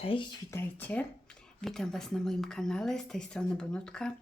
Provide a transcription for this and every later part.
Cześć, witajcie. Witam Was na moim kanale, z tej strony Boniutka.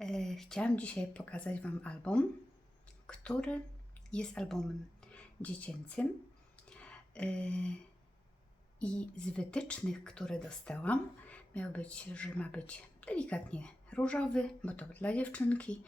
E, Chciałam dzisiaj pokazać Wam album, który jest albumem dziecięcym. E, I z wytycznych, które dostałam, miał być, że ma być delikatnie różowy, bo to dla dziewczynki,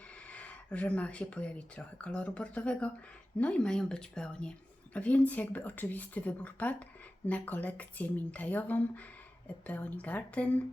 że ma się pojawić trochę koloru bordowego, no i mają być peonie. Więc jakby oczywisty wybór padł na kolekcję mintajową e, Peony Garden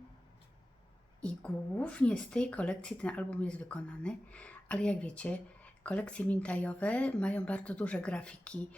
i głównie z tej kolekcji ten album jest wykonany, ale jak wiecie, kolekcje mintajowe mają bardzo duże grafiki,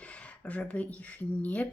żeby ich nie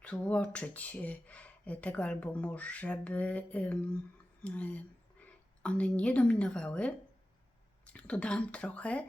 przytłoczyć e, e, tego albumu, żeby one nie dominowały, dodałam trochę,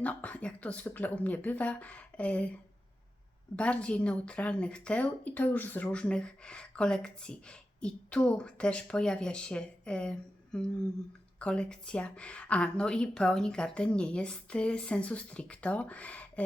no jak to zwykle u mnie bywa, bardziej neutralnych teł i to już z różnych kolekcji. I tu też pojawia się e, mm, kolekcja, a no i Peony Garden nie jest e, sensu stricto e,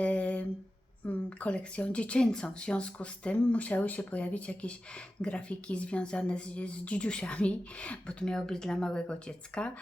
mm, kolekcją dziecięcą. W związku z tym musiały się pojawić jakieś grafiki związane z, z dzidziusiami, bo to miało być dla małego dziecka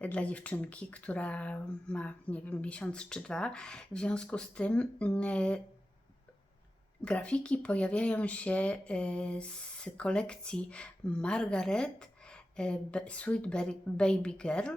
dla dziewczynki, która ma, nie wiem, miesiąc czy dwa. W związku z tym mm, grafiki pojawiają się e, z kolekcji Margaret Be- Sweet Baby Girl,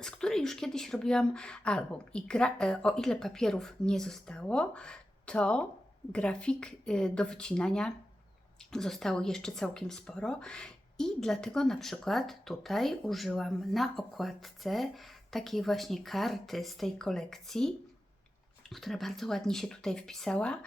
z której już kiedyś robiłam album. I e, o ile papierów nie zostało, to grafik do wycinania zostało jeszcze całkiem sporo. I dlatego na przykład tutaj użyłam na okładce takiej właśnie karty z tej kolekcji, która bardzo ładnie się tutaj wpisała.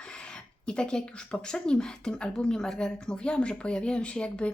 I tak jak już w poprzednim tym albumie Margaret mówiłam, że pojawiają się jakby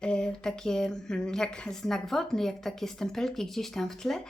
e, takie, hmm, jak znak wodny, jak takie stempelki gdzieś tam w tle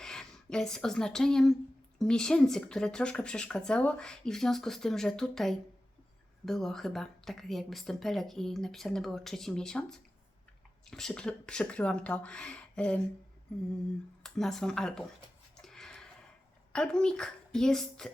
e, z oznaczeniem miesięcy, które troszkę przeszkadzało i w związku z tym, że tutaj było chyba tak jakby stempelek i napisane było trzeci miesiąc, przykry, przykryłam to em, mm, nazwą album. Albumik jest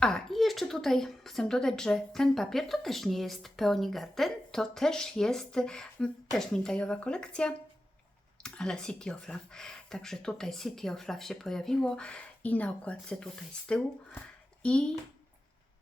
A, i jeszcze tutaj chcę dodać, że ten papier to też nie jest Peony Garden, to też jest mm, też mintajowa kolekcja, ale City of Love. Także tutaj City of Love się pojawiło i na okładce tutaj z tyłu. I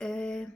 y,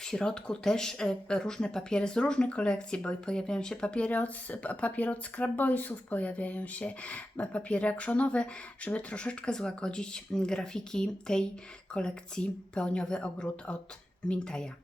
w środku też y, różne papiery z różnych kolekcji, bo pojawiają się papiery od, papier od Scrap Boysów, pojawiają się papiery akszonowe, żeby troszeczkę złagodzić mm, grafiki tej kolekcji Peoniowy Ogród od Mintaja.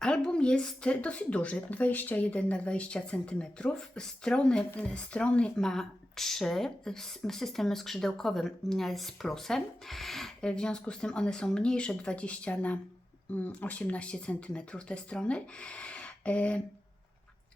Album jest dosyć duży, 21 na 20 cm. Strony, strony ma trzy, s- systemem skrzydełkowym mm, z plusem. W związku z tym one są mniejsze, 20 na mm, 18 cm te strony. E,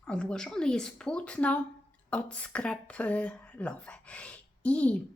Obłożony jest w płótno od Scrap e, Love. I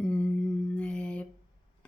mm,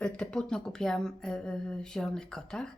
e, te płótno kupiłam e, w Zielonych Kotach.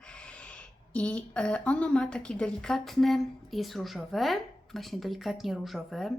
I e, ono ma takie delikatne, jest różowe, właśnie delikatnie różowe,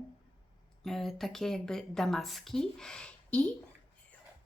e, takie jakby damaski i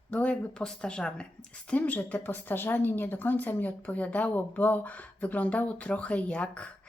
było jakby postarzane. Z tym, że te postarzanie nie do końca mi odpowiadało, bo wyglądało trochę jak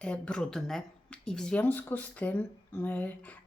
e, brudne. I w związku z tym no,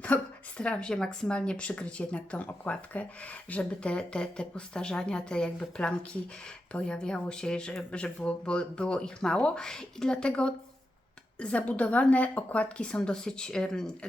starałam się maksymalnie przykryć jednak tą okładkę, żeby te, te, te postarzania, te jakby plamki pojawiało się, żeby, żeby było, było, ich mało. I dlatego zabudowane okładki są dosyć,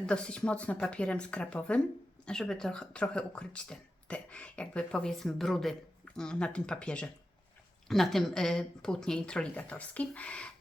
dosyć mocno papierem skrapowym, żeby trochę, trochę ukryć te, te jakby powiedzmy brudy mm, na tym papierze, na tym e, płótnie introligatorskim.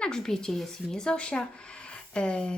Na grzbiecie jest imię Zosia. E,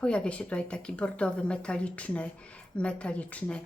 pojawia się tutaj taki bordowy, metaliczny, metaliczny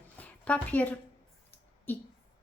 papier. I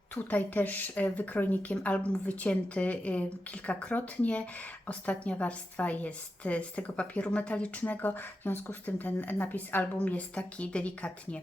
tutaj też e, wykrojnikiem album wycięty e, kilkakrotnie. Ostatnia warstwa jest e, z tego papieru metalicznego, w związku z tym ten napis album jest taki delikatnie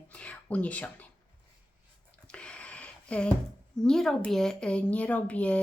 uniesiony. E, Nie robię, y, nie robię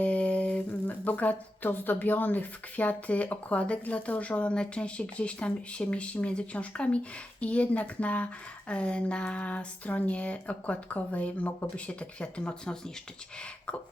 mm, bogato zdobionych w kwiaty okładek, dlatego że ona najczęściej gdzieś tam się mieści między książkami i jednak na, e, na stronie okładkowej mogłoby się te kwiaty mocno zniszczyć.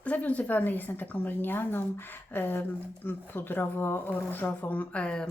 Zawiązywany jest na taką lnianą, em, pudrowo-różową e,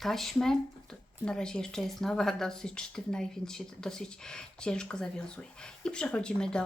taśmę. Na razie jeszcze jest nowa, dosyć sztywna, i więc się dosyć ciężko zawiązuje. I przechodzimy do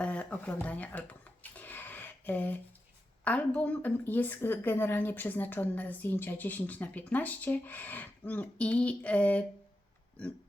e, oglądania albumu. E, album jest generalnie przeznaczony na zdjęcia 10 na 15 mm, i e,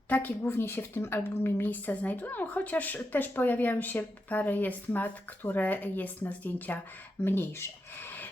takie głównie się w tym albumie miejsca znajdują, chociaż też pojawiają się parę jest mat, które jest na zdjęcia mniejsze.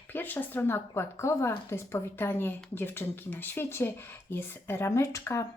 Pierwsza strona okładkowa to jest powitanie dziewczynki na świecie, jest rameczka.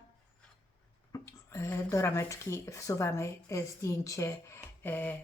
E, Do rameczki wsuwamy e, zdjęcie e,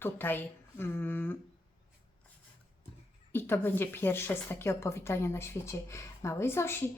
tutaj mm, i to będzie pierwsze z takiego powitania na świecie małej Zosi.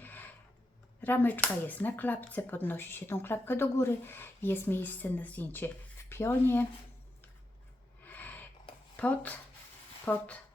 Rameczka jest na klapce, podnosi się tą klapkę do góry, jest miejsce na zdjęcie w pionie. Pod, pod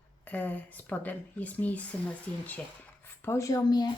spodem jest miejsce na zdjęcie w poziomie.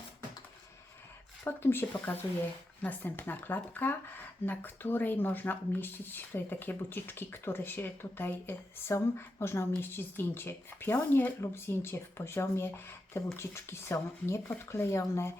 Pod tym się pokazuje następna klapka, na której można umieścić tutaj takie buciczki, które się tutaj e, są. Można umieścić zdjęcie w pionie lub zdjęcie w poziomie. Te buciczki są niepodklejone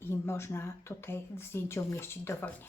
i można tutaj zdjęcie umieścić dowolnie.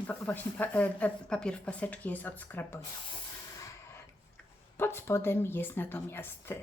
Wa- Właśnie e, e, papier w paseczki jest od Scrapboya. Pod spodem jest natomiast e,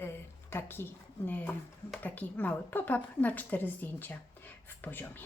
taki, e, taki mały pop-up na cztery zdjęcia w poziomie.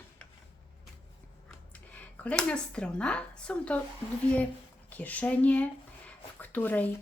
Kolejna strona są to dwie kieszenie, w której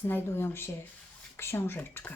znajdują się książeczka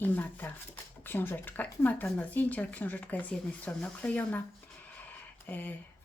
i mata. Książeczka i mata na zdjęcia. Książeczka jest z jednej strony oklejona.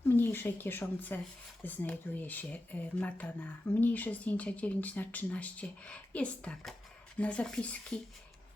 Mniejszej kieszonce znajduje się e, mata na mniejsze zdjęcia 9 na 13 Jest tak na zapiski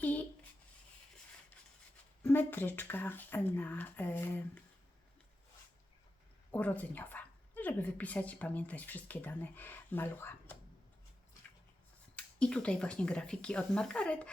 i metryczka na e, urodzeniowa, żeby wypisać i pamiętać wszystkie dane malucha. I tutaj właśnie grafiki od Margaret,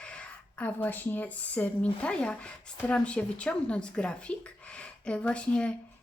a właśnie z Mintaja staram się wyciągnąć z grafik e, właśnie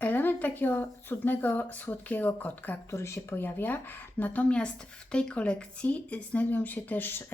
element takiego cudnego, słodkiego kotka, który się pojawia. Natomiast w tej kolekcji e, znajdują się też e,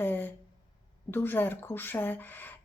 duże arkusze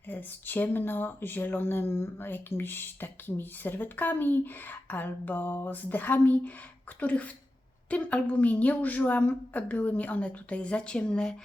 e, z ciemno-zielonym jakimiś takimi serwetkami albo z dechami, których w tym albumie nie użyłam. Były mi one tutaj za ciemne.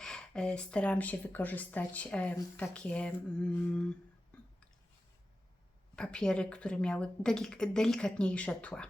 Starałam się wykorzystać takie mm, papiery, które miały delik- delikatniejsze tła.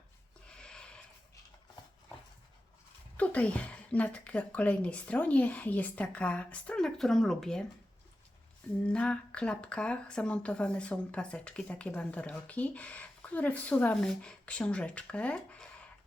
Tutaj na kolejnej stronie jest taka strona, którą lubię. Na klapkach zamontowane są paseczki, takie bandorolki, w które wsuwamy książeczkę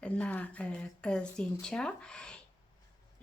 na e, e, zdjęcia.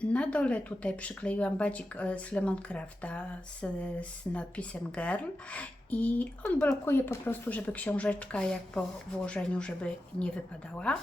Na dole tutaj przykleiłam badzik e, z Lemoncrafta z, z napisem Girl i on blokuje po prostu, żeby książeczka jak po włożeniu, żeby nie wypadała.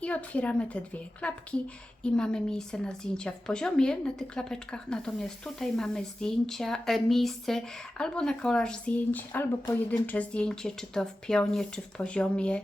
I otwieramy te dwie klapki i mamy miejsce na zdjęcia w poziomie na tych klapeczkach, natomiast tutaj mamy zdjęcia, e, miejsce albo na kolaż zdjęć, albo pojedyncze zdjęcie, czy to w pionie, czy w poziomie.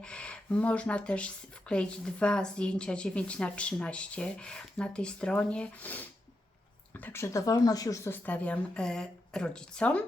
Można też wkleić dwa zdjęcia 9 na 13 na tej stronie. Także dowolność już zostawiam e, rodzicom.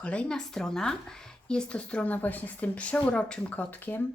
Kolejna strona. Jest to strona właśnie z tym przeuroczym kotkiem,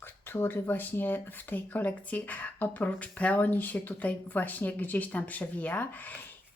który właśnie w tej kolekcji oprócz peoni się tutaj właśnie gdzieś tam przewija.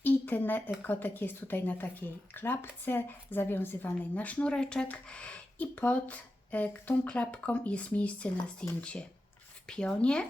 I ten e, kotek jest tutaj na takiej klapce zawiązywanej na sznureczek. I pod e, tą klapką jest miejsce na zdjęcie w pionie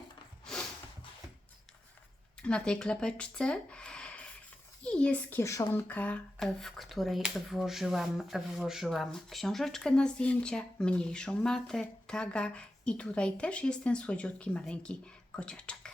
na tej klapeczce i jest kieszonka, e, w której włożyłam, włożyłam książeczkę na zdjęcia, mniejszą matę, taga i tutaj też jest ten słodziutki, maleńki kociaczek.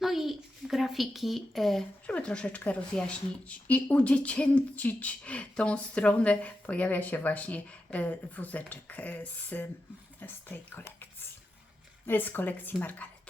No i grafiki, e, żeby troszeczkę rozjaśnić i udziecięcić tą stronę, pojawia się właśnie e, wózeczek z, z tej kolekcji, z kolekcji Margaret.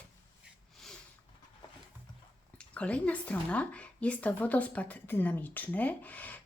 Kolejna strona jest to wodospad dynamiczny,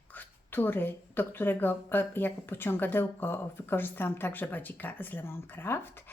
który, do którego e, jako pociągadełko wykorzystałam także badzika z Lemoncraft.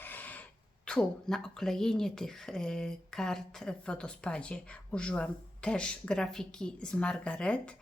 Tu na oklejenie tych e, kart w wodospadzie użyłam też grafiki z Margaret.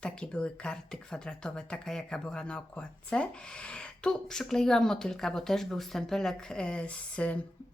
Takie były karty kwadratowe, taka jaka była na okładce. Tu przykleiłam motylka, bo też był stempelek e, z,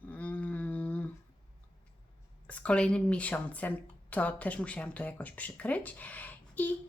mm, z kolejnym miesiącem. To też musiałam to jakoś przykryć. I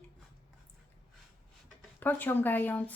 pociągając,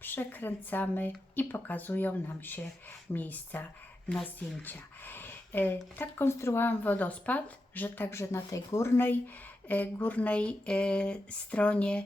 przekręcamy i pokazują nam się miejsca na zdjęcia. E, Tak konstruowałam wodospad, że także na tej górnej, e, górnej e, stronie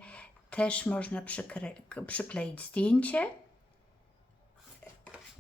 też można przykleić zdjęcie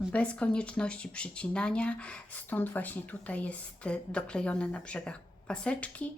bez konieczności przycinania. Stąd właśnie tutaj jest doklejone na brzegach paseczki,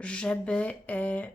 żeby, e,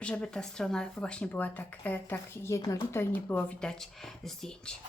żeby ta strona właśnie była tak, e, tak jednolito i nie było widać zdjęć.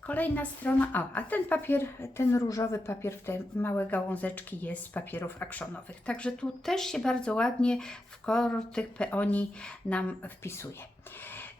Kolejna strona, o, a ten papier, ten różowy papier w te małe gałązeczki jest z papierów akszonowych. Także tu też się bardzo ładnie w kolor tych peoni nam wpisuje.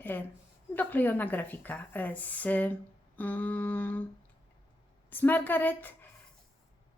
E, Doklejona grafika z, mm, z Margaret.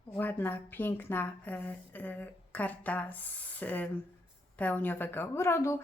Ładna, piękna e, e, karta z e, pełniowego ogrodu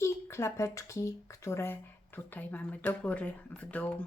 i klapeczki, które tutaj mamy do góry, w dół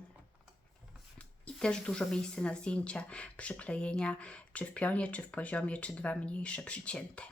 i też dużo miejsca na zdjęcia, przyklejenia, czy w pionie, czy w poziomie, czy dwa mniejsze przycięte.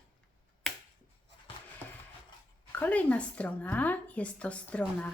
Kolejna strona jest to strona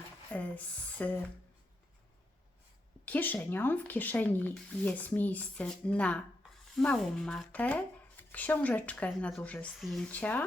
z kieszenią. W kieszeni jest miejsce na małą matę, książeczkę na duże zdjęcia,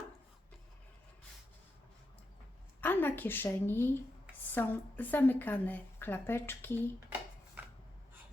a na kieszeni są zamykane klapeczki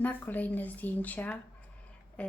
na kolejne zdjęcia. E,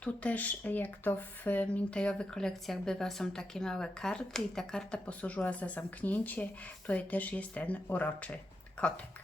Tu też, e, jak to w mintajowych kolekcjach bywa, są takie małe karty i ta karta posłużyła za zamknięcie. Tutaj też jest ten uroczy kotek.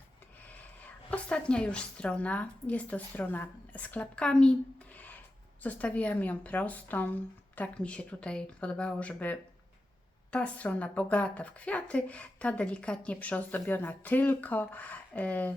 Ostatnia już strona, jest to strona z klapkami. Zostawiłam ją prostą. Tak mi się tutaj podobało, żeby ta strona bogata w kwiaty, ta delikatnie przyozdobiona tylko e,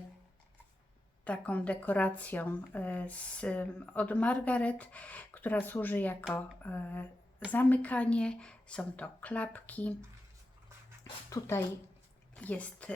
taką dekoracją e, z, od Margaret, która służy jako e, zamykanie. Są to klapki. Tutaj jest e,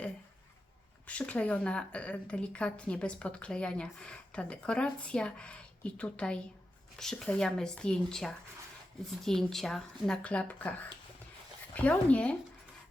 przyklejona e, delikatnie, bez podklejania ta dekoracja i tutaj przyklejamy zdjęcia, zdjęcia na klapkach. W pionie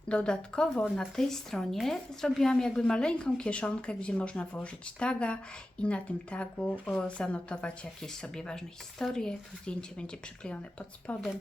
dodatkowo na tej stronie zrobiłam jakby maleńką kieszonkę, gdzie można włożyć taga i na tym tagu zanotować jakieś sobie ważne historie. To zdjęcie będzie przyklejone pod spodem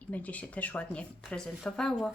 i będzie się też ładnie prezentowało.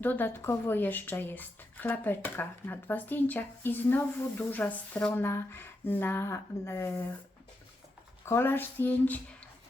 Dodatkowo jeszcze jest klapeczka na dwa zdjęcia i znowu duża strona na e, kolaż zdjęć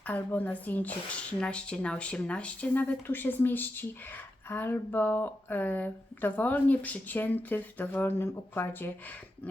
albo na zdjęcie 13 na 18 nawet tu się zmieści, albo e, dowolnie przycięty w dowolnym układzie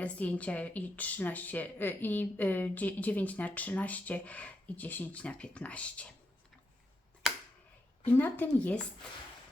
zdjęcia i 13 e, i e, dzie- 9 na 13 i 10 na 15. I na tym jest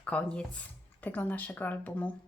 koniec tego naszego albumu.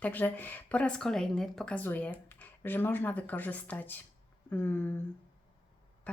Także po raz kolejny pokazuję, że można wykorzystać mm,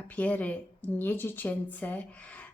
papiery niedziecięce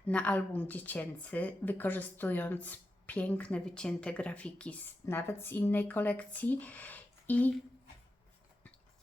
na album dziecięcy, wykorzystując piękne, wycięte grafiki z, nawet z innej kolekcji i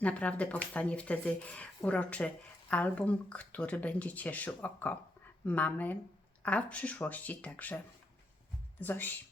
naprawdę powstanie wtedy uroczy album, który będzie cieszył oko mamy, a w przyszłości także Zosi.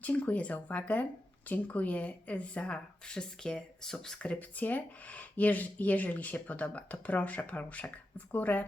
Dziękuję za uwagę. Dziękuję za wszystkie subskrypcje. Jeż, jeżeli się podoba, to proszę paluszek w górę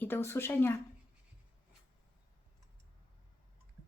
i do usłyszenia.